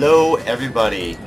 Hello, everybody.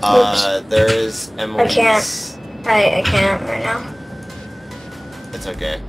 Uh, there is Emily. I can't. I, I can't right now. It's okay.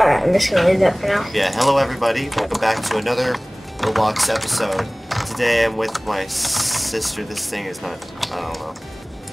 Alright, I'm just gonna leave that for now. Yeah, hello, everybody. Welcome back to another Roblox episode. Today I'm with my sister. This thing is not. I don't know.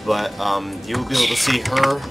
But um, you will be able to see her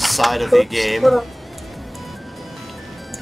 side of the game,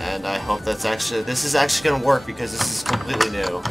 and I hope that's actually. This is actually gonna work because this is completely new.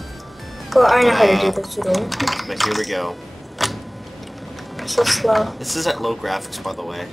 Well, I know how to do this, you don't. But here we go. So slow. This is at low graphics, by the way.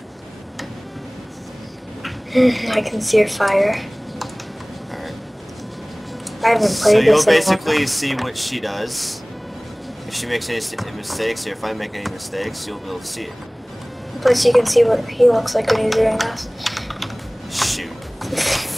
I can see your fire. Alright. I haven't played So you'll this in a basically see what she does. If she makes any mistakes, or if I make any mistakes, you'll be able to see it. Plus, you can see what he looks like when he's doing this. Shoot.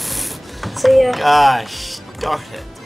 So yeah, Gosh, darn it.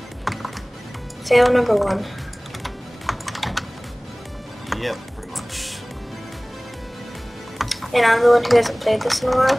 Fail number one. Yep, pretty much. And I'm the one who hasn't played this in a while.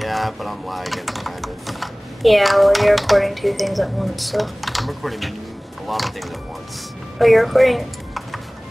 Yeah, but I'm lagging, kind of. Yeah, well, you're recording two things at once, so. I'm recording a lot of things at once. Oh, you're recording.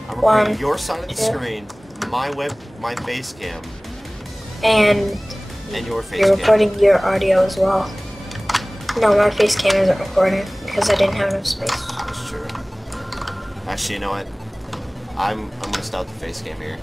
I'm recording One, your side of the two. screen, my web, my face cam, And and your face you're cam. recording your audio as well. No, my face cam isn't recording because I didn't have enough space. That's true. Actually, you know what? I'm I'm gonna stop the face cam here.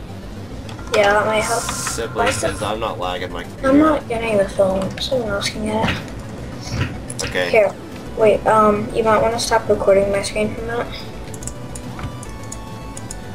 Yeah, that might help. Simply because I'm not lagging my computer. I'm not getting the film. Someone else can get it. Okay. Here. Wait, um, you might want to stop recording my screen for a minute.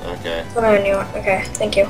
Okay. Put on a new one. Okay, thank you.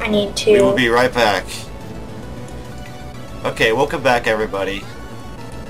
I need to. We will be right back. Okay, welcome back everybody.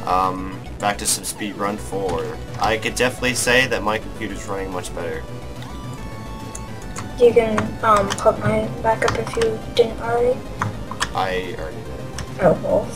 Um, back to some speedrun 4. I could definitely say that my computer's running much better. You can um put my back up if you didn't already. I already did. Oh well.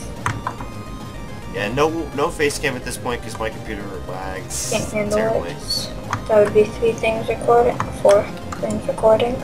Yeah, no no face cam at this point because my computer lags Can't handle terribly. it. That would be three things recording. Four things recording.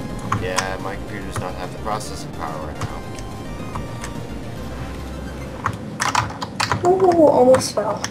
Yeah, my computer does not have the processing power right now. Ooh, almost fell.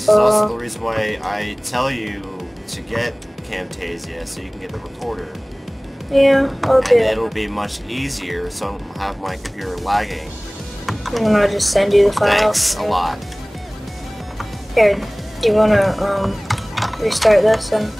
This is Uh. also the reason why I tell you to get Camtasia so you can get the recorder. Yeah, I'll And it. it'll be much easier so I don't have my computer lagging. And then I'll just send you the file. Thanks a lot. Here, do you wanna um restart this and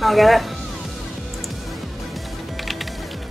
I'll get it?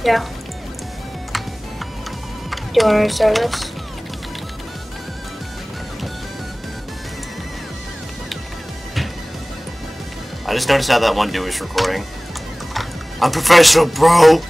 Yeah. Do you wanna restart this? I just noticed how that one dude was recording. I'm professional, bro!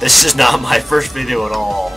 This is not my first video at all.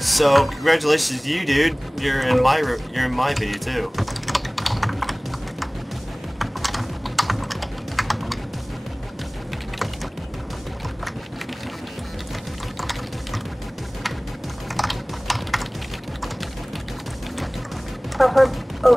So, congratulations to you, dude. You're in my you're in my video too.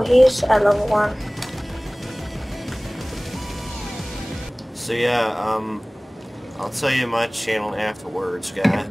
He's at level one. So yeah, um, I'll tell you my channel afterwards, guy.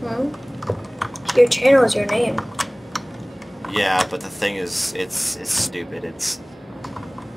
Hmm? Your channel is your name. Yeah, but the thing is, it's it's stupid. It's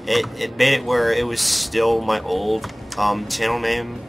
it it made it where it was still my old um channel name,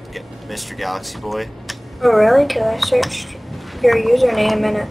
Mr. Galaxy Boy. Oh, really? Cause I searched your username and it.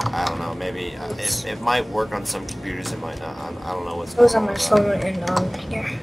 I don't know, maybe uh, it, it might work on some computers, it might not. I, I don't know what's It was going on my with phone and on here.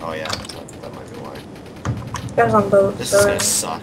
Oh yeah, that, that might be why. It was on both. This so is gonna suck.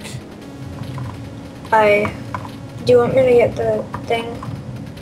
I. Do you want me to get the thing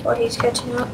while he's catching up?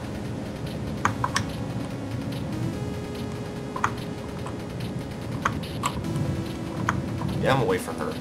Yeah, I'm away from her.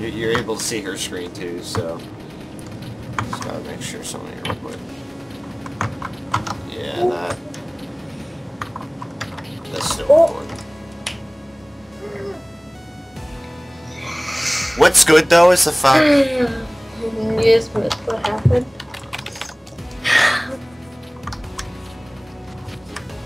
You're able to see her screen too, so just gotta make something here real quick. Yeah, that. That's still Oh. recording. What's good though is the fact. just what happened.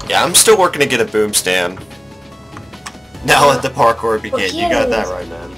Yeah, I'm still working to get a boom stand. Now let the parkour begin. You got that right, man.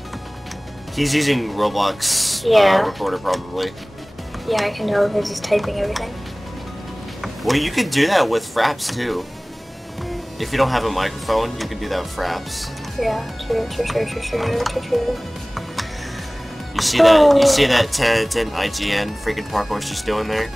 He's using Roblox Yeah. uh, recorder probably. Yeah, I can tell because he's typing everything. Well, you could do that with Fraps too. If you don't have a microphone, you can do that with Fraps. Yeah, true, true, true, true, true, true. You see that? You Oh. see that 10 out of 10 IGN freaking parkour's just doing there?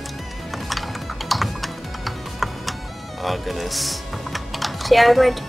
Oh goodness. See, I might.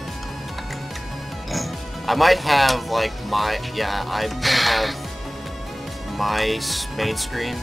I might have like my yeah. I have my main screen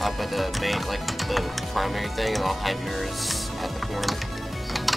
up at the main like the primary thing, and I'll have yours at the corner.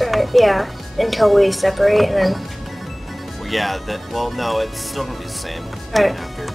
Alright, yeah, until we separate and then. Well, yeah. That well, no, it's still gonna be the same Alright. after.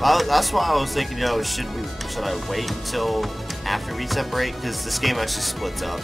Well, that's why I was thinking. You know, should we? Should I wait until after we separate? Because this game actually splits up.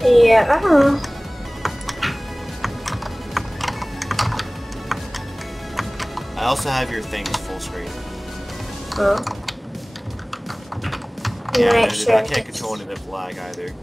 Yeah, I don't know. I also have your things full screen. Oh. Yeah, Right, and sure. I can't control any of the lag either.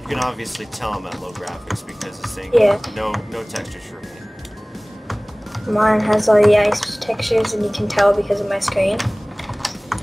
You can obviously tell I'm at low graphics because this thing, Yeah. no, no textures for me. Mine has all the ice textures, and you can tell because of my screen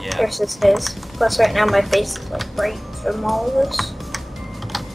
Yeah, versus his. Plus, right now my face is like bright from all of this.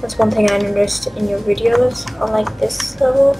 That's one thing I noticed in your videos on like this level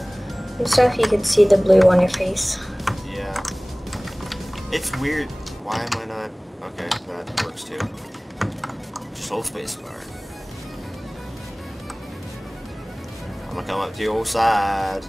and stuff. You can see the blue on your face. yeah. It's weird. Why am I not? Okay, that works too. Just hold spacebar. I'm gonna come up to your side.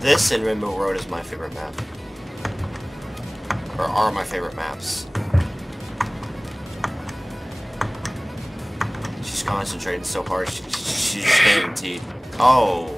This and Rainbow Road is my favorite map. Or are my favorite maps. Concentrating so hard, she, she's just getting teeth. Oh.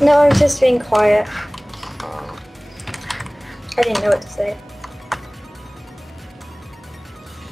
No, I'm just being quiet. Uh, I didn't know what to say.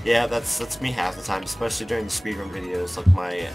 yeah, that's that's me half the time, especially during the speedrun videos, like my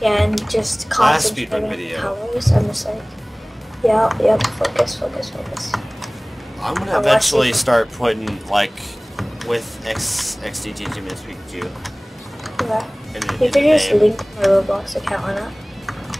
Yeah, and just concentrating Last speedrun video. colors. I'm just like, yeah, yep, focus, focus, focus. I'm gonna watched eventually start putting like with X XDT Minutes Pikachu In, the- You could just link my Roblox account on it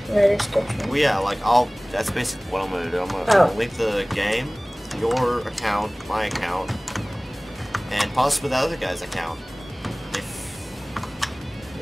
in the description. Well, yeah, like I'll. That's basically what I'm gonna do. I'm gonna Oh. link the game, your account, my account, and possibly the other guy's account, if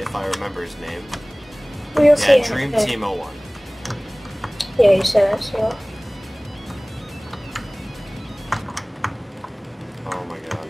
if I remember his name. We'll see. Yeah, a Dream. Team 01. Yeah, you said that, so. Oh my god.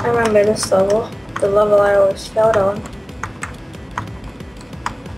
I remember this level. The level I always failed on.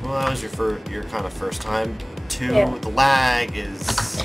Well, that was your first, your kind of first time. Two, Yeah. the lag is.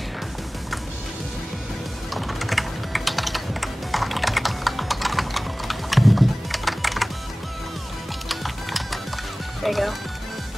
There you go.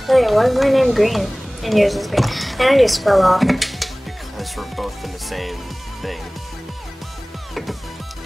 Oh yeah, why is my name green? And yours is green. And I just fell off. because we're both in the same thing.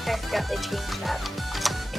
I forgot they changed that.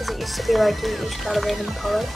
Because it used to be like you each got a random color.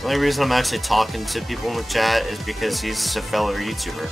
The only reason I'm actually talking to people in the chat is because he's a fellow YouTuber.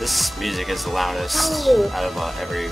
This music is the loudest Oh. out of uh, every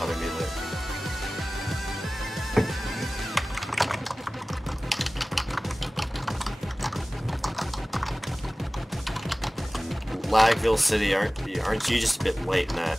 other music. Lagville City, aren't aren't you just a bit late in that?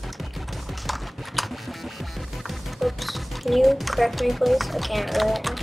Oops. Can you correct me, please? I can't really now.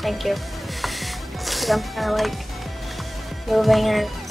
Thank you. I'm kind of like moving and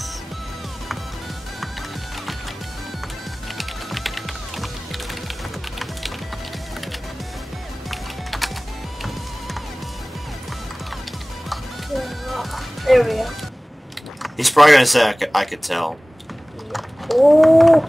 it's. There we go. He's probably gonna say I could, I could tell. Oh,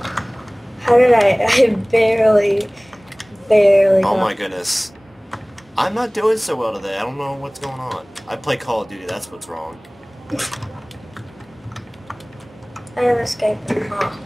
how did I? I barely, barely. Oh got- my goodness. I'm not doing so well today. I don't know what's going on. I play Call of Duty, that's what's wrong. I have escaped. Huh.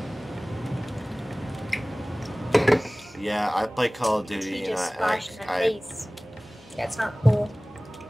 Yeah, I play Call of Duty and just I, splashed in my I, I face. That's not cool.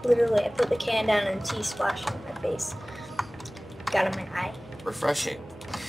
Literally, I put the can down and tea splashed in my face. Got in my eye. refreshing.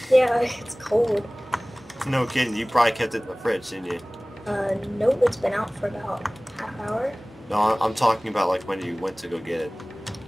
Yeah, it's cold. No kidding, you probably kept it in the fridge, didn't you? Uh, nope, it's been out for about half hour. No, I'm talking about like when you went to go get it.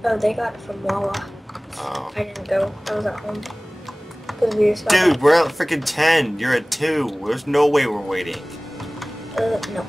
Oh, they got it from Wawa. Oh. I didn't go. I was at home. We Dude, we're at freaking 10. You're at 2. There's no way we're waiting. Uh, no.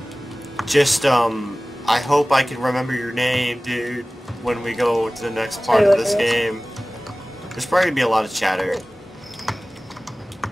Just, um, I hope I can remember your name, dude, when we go to the next part of this game. There's probably gonna be a lot of chatter.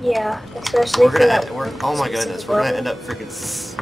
Yeah, especially We're gonna, that we're, oh my goodness, we're gonna end up freaking... s-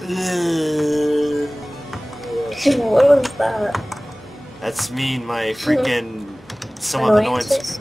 what was that? That's me and my freaking somewhat annoyance. Annoyances?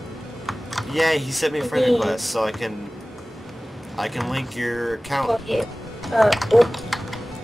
Yeah, he sent me a friend request so I can I can link your account. Okay. Uh,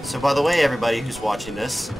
So by the way, everybody who's watching this,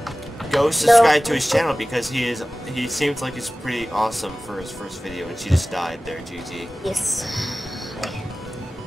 go subscribe to his channel because he is he seems like he's pretty awesome for his first video and she just died there, GG. yes.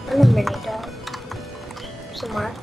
I'm a mini dog. Somewhere.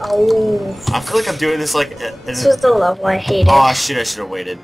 Oh. I feel like I'm doing this like uh, This was the level I hated. Oh shit, I should have waited.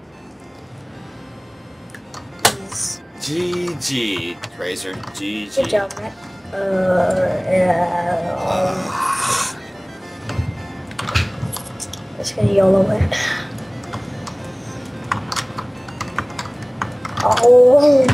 GG, Razor, Good job, Matt. Uh, yeah. um, Just gonna YOLO it. Oh.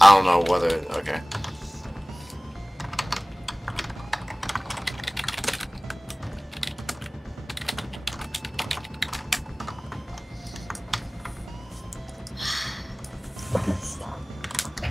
I don't know whether okay.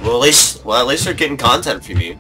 Well, at least, well, at least you're getting content from you,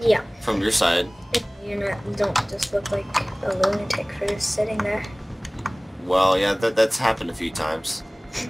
Yeah. from your side. You're not, you don't just look like a lunatic for just sitting there. Well, yeah, that, that's happened a few times.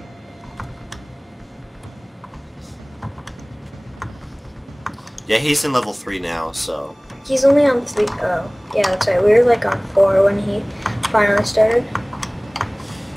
Yeah, he's in level 3 now, so... He's only on three oh Yeah, that's right. We were like on four when he finally started.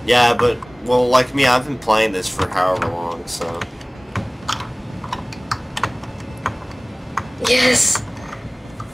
Yeah, but, well, like me, I've been playing this for however long, so... Yes.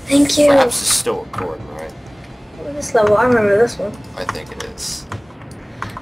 Thank you. Fraps is still recording, right? This level, I remember this one. I think it is.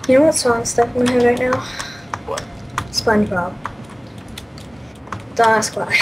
You know what song stuck in my head right now? What? SpongeBob. Don't ask why.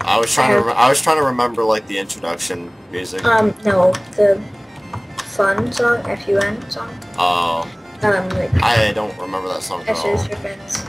I was trying to rem- I was trying to remember, like, the introduction music. Um, no, the fun song, F-U-N song. Oh, Um, like, I don't remember that song at F all. is for friends.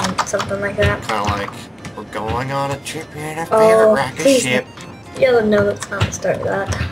Um, something like that. Kind of like, we're going on a trip in a favorite Oh, rocket please ship. You'll know that's not the start of that.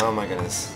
Oh my goodness.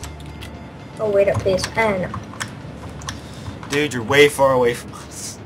Oh, wait up, please. And Dude, you're way far away from us.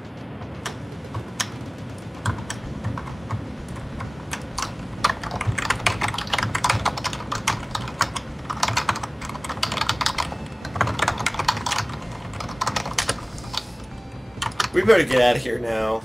We better get out of here now.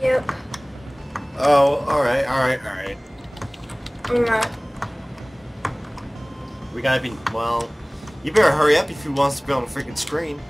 Yep. Oh, alright, alright, alright. I'm not. We gotta be, well, you better hurry up if he wants to be on the freaking screen.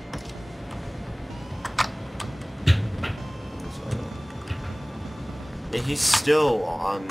Yeah, he's still on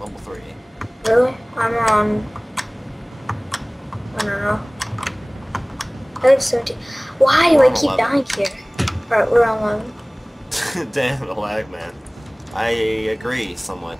level 3. Really? I'm on. I don't know. I have 17. Why do I keep 11. dying here? Alright, we're on 11. Damn, the lag, man. I agree somewhat.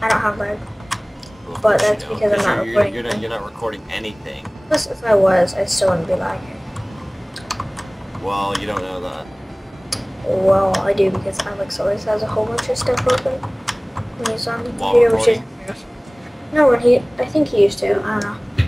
I don't have lag. Well, But you that's because I'm not you're, recording You're, not, you're not recording anything. Plus, if I was, I still wouldn't be lagging. Well, you don't know that. Well, I do because Alex always has a whole bunch of stuff open when he's on the While computer, which is. No, when he. I think he used to. I don't know.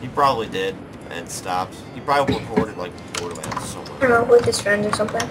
He probably did and stopped. He probably recorded like Borderlands I don't know, with his friends or something.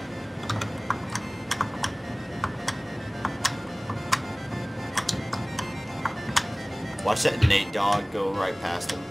Watch that Nate dog go right past him.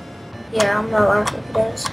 Yeah, I'm not laughing if he does.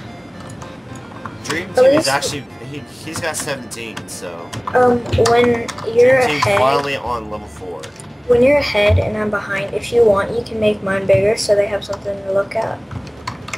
Dream Team is actually he, he's got 17, so... Um, when you're 17 ahead, finally on level 4. when you're ahead and I'm behind, if you want, you can make mine bigger so they have something to look at.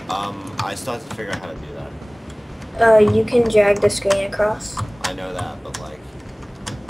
Um, I still have to figure out how to do that. Uh, you can drag the screen across. I know that, but like...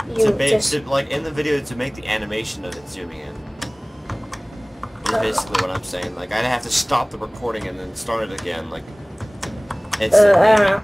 You to, just to, like, in the video, to make the animation of it zooming in. Is Uh. basically what I'm saying. Like, I'd have to stop the recording and then start it again, like... It's... uh, I don't know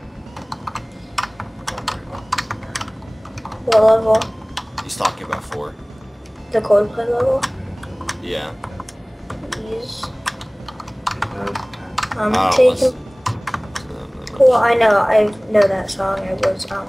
what level. He's talking about 4. The Coldplay level. Yeah. Use. I'm Oh, taking. listen. Well, I know. I know that song. It was um,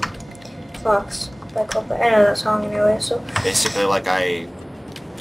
Fox by Coldplay. I know that song anyway. So basically like I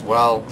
well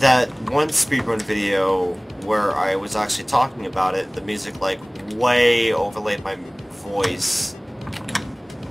that one speedrun video where I was actually talking about it the music like way overlaid my voice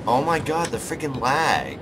oh my god the freaking lag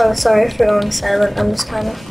Oh, sorry for going silent. I'm just kind of.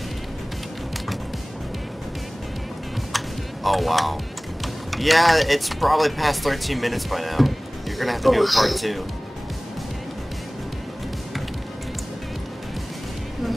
oh wow yeah it's probably past 13 minutes by now you're gonna have to do a part two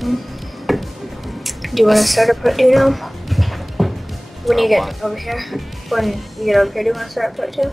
Do you want to start a part two now? When you get over here. When you get over here, do you want to start part two?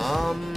um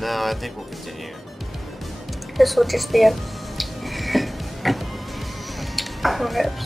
no I think we'll continue This will just be a.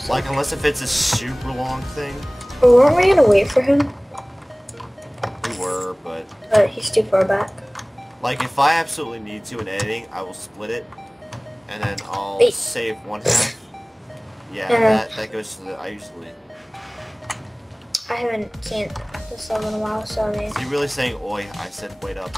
Like unless if it's a super long thing Oh, weren't we gonna wait for him? He's too far back. Like, if I absolutely need to in editing, I will split it, and then I'll Wait. save one half. Yeah, Yeah. that, that goes to the, I usually... I haven't seen this level in a while, so I mean, he really saying, oi, I said wait up.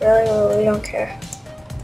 really, well, we don't care.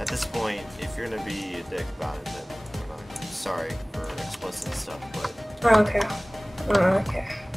At this point, if you're gonna be a dick about it, then I'm not sorry for explicit stuff, but... I don't care. I don't really care.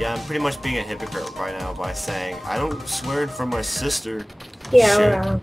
Yeah, I'm pretty much being a hypocrite right now by saying, I don't swear of my sister. Yeah, Shit.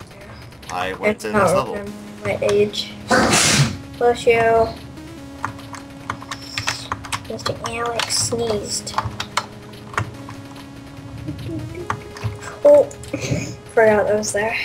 I. I went It's to the next not level. my age. Bless you. Mr. Alex sneezed. Oh, forgot that was there.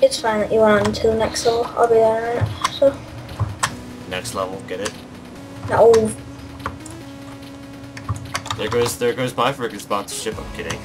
It's fine that you went on to the next level. I'll be there in a minute. So, Next level, get it? no. There goes, there goes my freaking sponsorship, I'm kidding.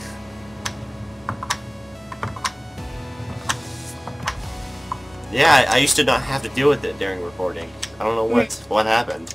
Yeah, I used to not have to deal with it during recording. I don't know what what happened.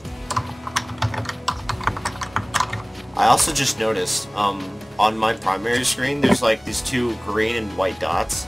I also just noticed, um, on my primary screen, there's like these two green and white dots.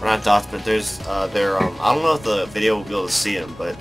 Or not dots, but there's, uh, they're, um, I don't know if the video will be able to see them, but,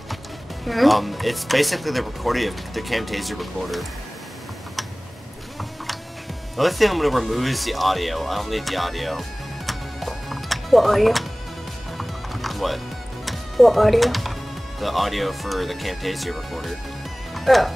um, it's basically the recording of the Camtasia recorder. The only thing I'm gonna remove is the audio. I don't need the audio. What audio? What? What audio? The audio for the Camtasia recorder. Oh,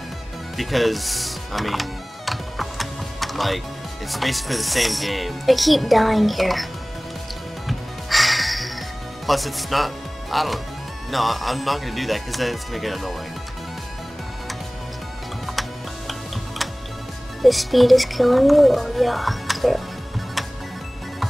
Because, I mean, like, it's basically the same game. I keep dying here. Plus, it's not, I don't, no, I'm not gonna do that because then it's gonna get annoying. The speed is killing you? Oh yeah. There.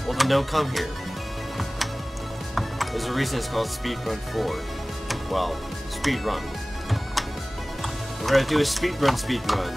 Well, then don't come here. There's a reason it's called Speedrun 4. Well, Speedrun. We're gonna do a speedrun speedrun.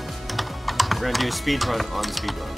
We're gonna do a speedrun on speedrun.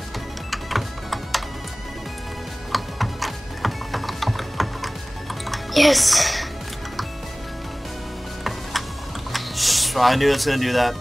Yes. Shh, I knew it was gonna do that.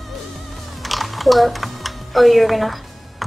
What? Oh, you're gonna.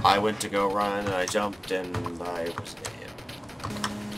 I went to go run and I jumped and I was an idiot.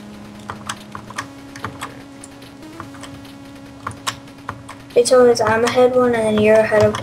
It's always I'm ahead one and then you're ahead of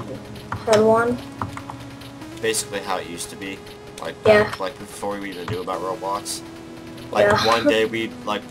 head one. Basically how it used to be. Like Yeah. back, like before we even knew about Roblox. Like Yeah. one day we'd like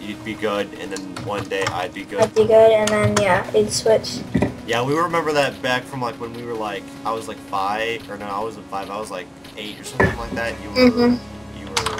you'd be good and then one day I'd be good. I'd be good, and then yeah, it'd switch. Yeah, we remember that back from like when we were like I was like five or no, I wasn't five, I was like eight or something like that. You were Mhm. you were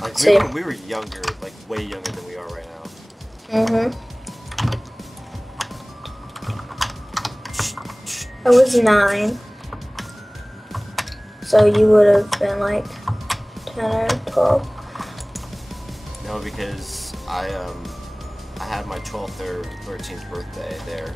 like we were, we were younger, like way younger than we are right now. Mm-hmm. I was nine. So you would have been like 10 or 12. No, because I um had my 12th or 13th birthday there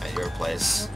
at your place.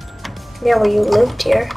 Yeah, well, you lived here.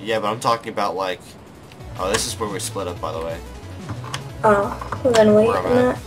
Yeah, but I'm talking about like. Oh, this is where we split up, by the way. Oh, well, then wait a minute.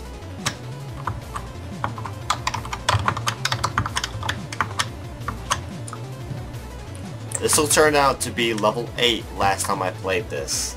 This will turn out to be level 8 last time I played this.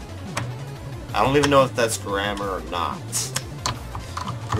I don't even know if that's grammar or not.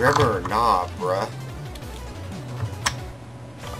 Grammar or not, bruh.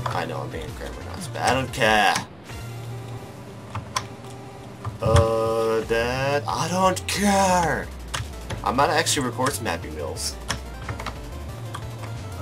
I know I'm being grammar nuts, but I don't care. Uh, Dad, I don't care. I might actually record some Happy Meals.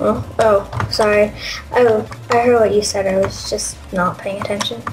Oh, oh, sorry. Oh, I heard what you said. I was just not paying attention.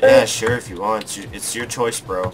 Yeah, sure, if you want. It's your choice, bro.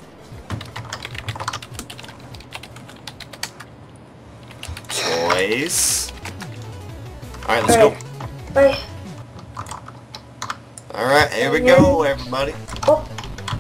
Alright, let's go. Bye. Alright, here we go, everybody. Oh,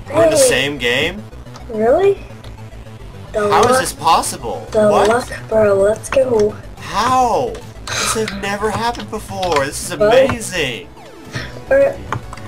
We're in the same game? Really? The How luck, is this possible? The what? luck, bro. Let's go. How? This has never happened before. This is amazing. Alright,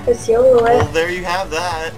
It's YOLO Well, there you have that.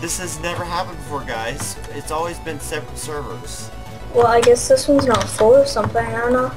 This has never happened before, guys. It's always been separate servers. Well, I guess this one's not full or something. I don't know.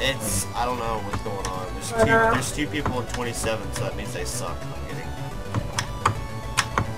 It's I don't know what's going on. There's two there's two people in 27, so that means they suck. I'm kidding.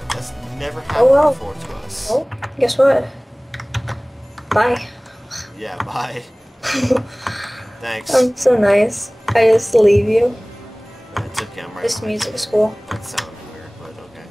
That's never oh, happened well. before to us. Oh, guess what? Bye. Yeah, bye. Thanks. I'm so nice. I just leave you. it's okay. I'm right. This you. cool. That sounds weird, but okay.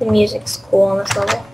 The music's cool on this level.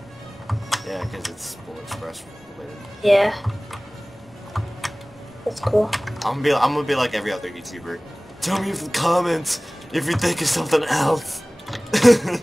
Yeah, because it's full express. Yeah. That's cool. I'm gonna be I'm gonna be like every other YouTuber. Tell me in the comments if you think of something else.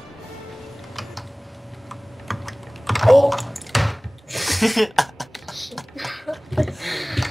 Oh.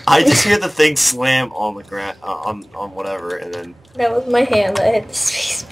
I just hear the thing slam on the ground, uh, on on whatever, and then That was my hand that hit the space.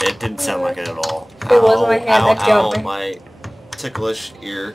it didn't sound like it at all. It was my hand ow, that jumped ow, my ticklish ear,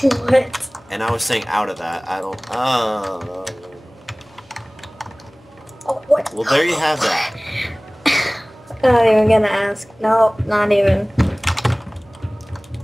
what? and I was saying out of that. I don't. Uh, Oh, what? well, there you have that. I'm not even gonna ask. No, not even.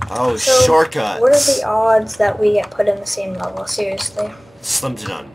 Oh, So, shortcuts. What are the odds that we get put in the same level? Seriously. Slim to none.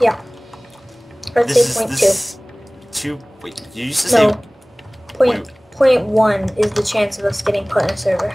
Yeah. Let's This is say point this two. is two. Wait, you used to say No. Point, point one is the chance of us getting put in a server.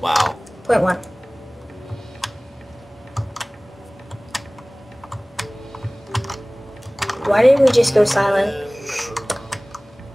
Wow. Point one. Why did we just go silent?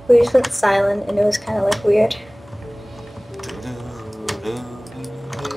We just went silent and it was kind of like weird.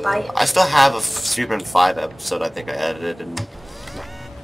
Bye. I still have a Superman 5 episode I think I edited and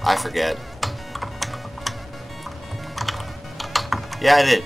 I forget. Yeah, I did.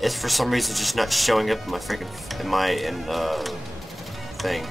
It's for some reason just not showing up in my freaking in my in uh thing.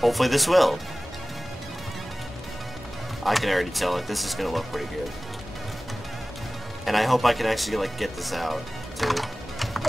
Hopefully this will. I can already tell like this is gonna look pretty good. And I hope I can actually like get this out too.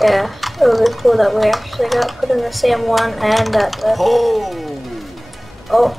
Yeah, it would be cool that we actually got put in the same one and that the... Oh Oh,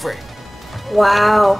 frick. wow.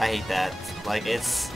I hate that. Like, it's...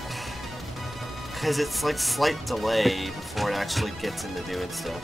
Because it's, like, slight delay before it actually gets into doing stuff.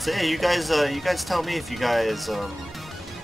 So, yeah, you guys, uh, you guys tell me if you guys, um...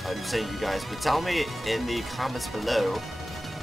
I'm saying you guys, but tell me in the comments below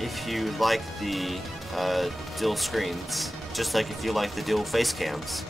if you like the, uh, dual screens. Just like if you like the dual face cams.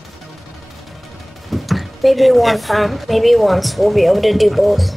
Maybe If- one time, maybe once, we'll be able to do both.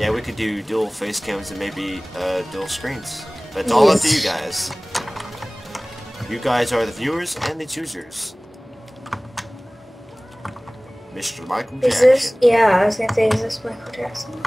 Yeah, we could do dual face cams and maybe, uh, dual screens. But it's all up to you guys. You guys are the viewers and the choosers. Mr. Michael Is Jackson. this... Yeah, I was gonna say, is this Michael Jackson?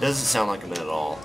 Doesn't sound like him at all.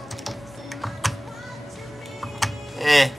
Eh.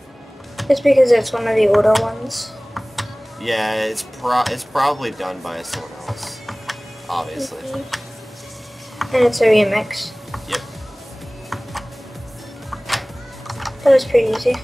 It's because it's one of the older ones. Yeah, it's pro it's probably done by someone else. Obviously. And it's a remix. Yep. That was pretty easy.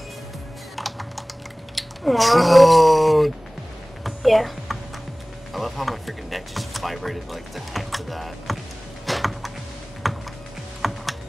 Oh, yeah. I love how my freaking neck just vibrated like the heck to that.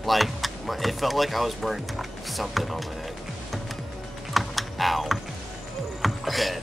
Like, my, it felt like I was wearing something on my head. Ow. Dead.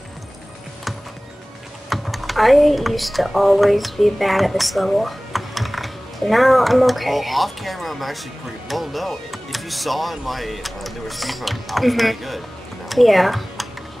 I used to always be bad at this level. So now I'm okay. Well, off camera, I'm actually pretty. Well, no. If you saw in my uh, newer speedrun, I was Mhm. pretty good. Yeah.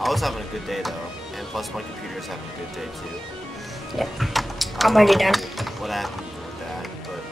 I was having a good day though, and plus my computer is having a good day too. Yep. I I'm already done. What happened with that? But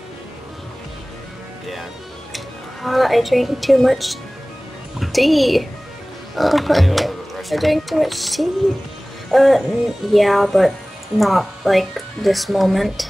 yeah. Uh, I drank too much tea. Uh, I little bit rushed. drank too much tea. Uh, yeah, but not like this moment.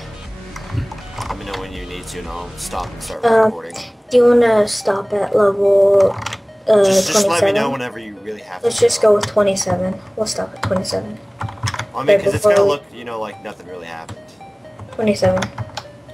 Let me know when you need to, and I'll stop and start Uh, recording. Do you want to stop at level uh, Just, just let me 27? know whenever you really have to. Let's just go with 27. We'll stop at 27. I mean, because it's gonna look, you know, like nothing really happened. 27.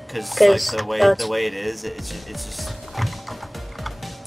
Because like the way the way it is, it's just, it's just,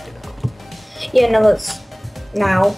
you know. Yeah, no, let's now.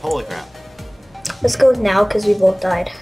Holy crap. Let's go with now because we both died.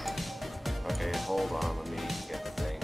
Okay, hold on. Let me get the thing.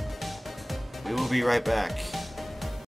We will be right back.